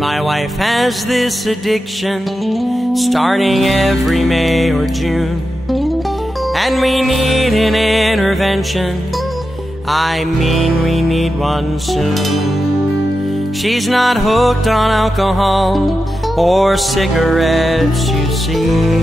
My wife has this addiction starting every May or June. And we need an intervention. I mean, we need one soon. She's not hooked on alcohol or cigarettes, you see.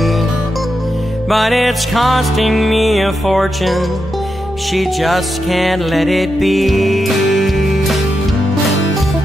But it's costing me a fortune. She just can't let it be.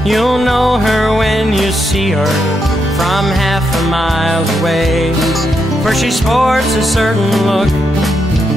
You'll know her when you see her from half a mile away. For she sports a certain look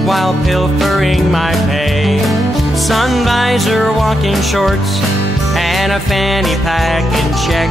while pilfering my pay. Sun visor, walking shorts, and a fanny pack in check.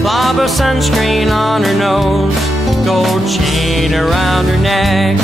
Blob of sunscreen on her nose, gold chain around her neck.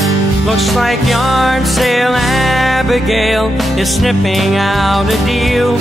Looks like yard sale Abigail is snipping out a deal.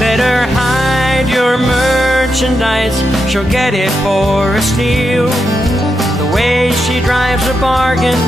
Better hide your merchandise, she'll get it for a steal. The way she drives a bargain,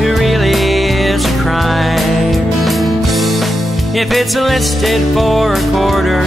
it really is a crime. If it's listed for a quarter,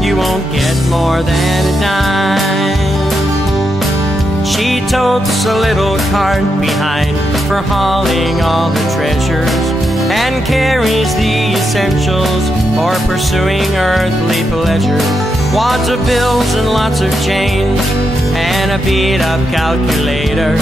you won't get more than a dime. She totes a little cart behind for hauling all the treasures and carries the essentials for pursuing earthly pleasure. Wads of bills and lots of change, and a beat up calculator,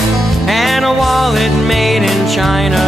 and a wallet made in China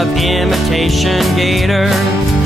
of imitation gator.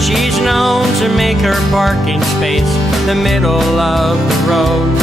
She's known to make her parking space the middle of the road.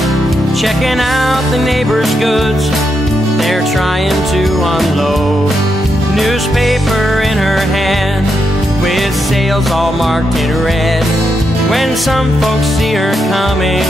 Checking out the neighbor's goods, they're trying to unload. Newspaper in her hand, with sales all marked in red. When some folks see her coming,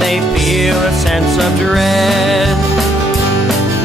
they feel a sense of dread.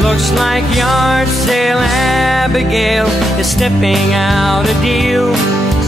Looks like yard sale Abigail is snipping out a deal.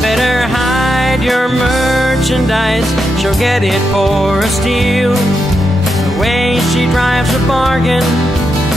Better hide your merchandise, she'll get it for a steal. The way she drives a bargain,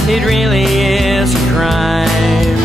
it really is a crime.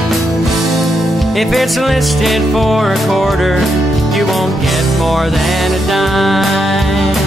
If it's listed for a quarter, you won't get more than a dime.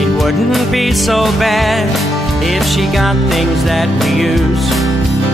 It wouldn't be so bad if she got things that we use.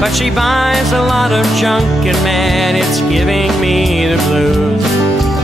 But she buys a lot of junk, and man, it's giving me the blues.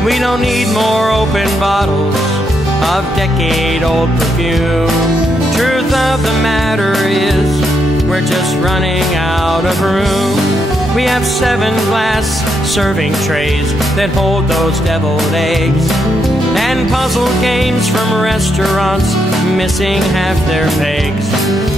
We don't need more open bottles of decade old perfume. Truth of the matter is, we're just running out of room. We have seven glass serving trays that hold those deviled eggs. And puzzle games from restaurants missing half their pegs.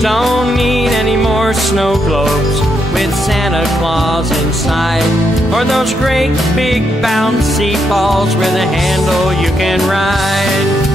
Don't need any more snow globes with Santa Claus inside. Or those great big bouncy balls with a handle you can ride.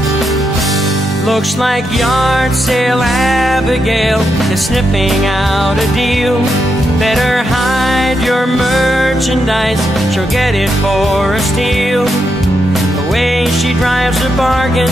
Looks like yard sale Abigail is sniffing out a deal. Better hide your merchandise, she'll get it for a steal. The way she drives a bargain,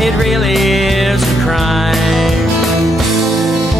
it really is a crime.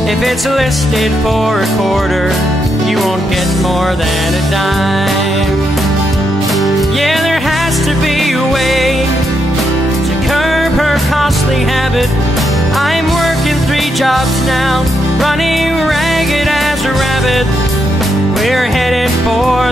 If it's listed for a quarter, you won't get more than a dime.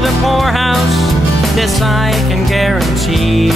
The poorhouse, this I can guarantee.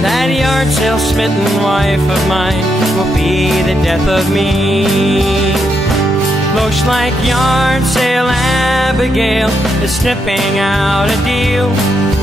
That yard sale smitten wife of mine will be the death of me. Looks like yard sale Abigail is snipping out a deal.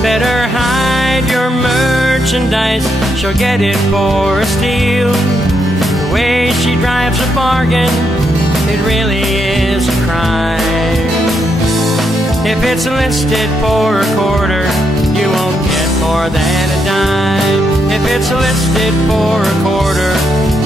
Better hide your merchandise, she'll get it for a steal. The way she drives a bargain, it really it's listed for a quarter, you won't get more than a dime. If it's listed for a quarter,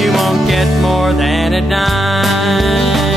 you won't get more than a dime.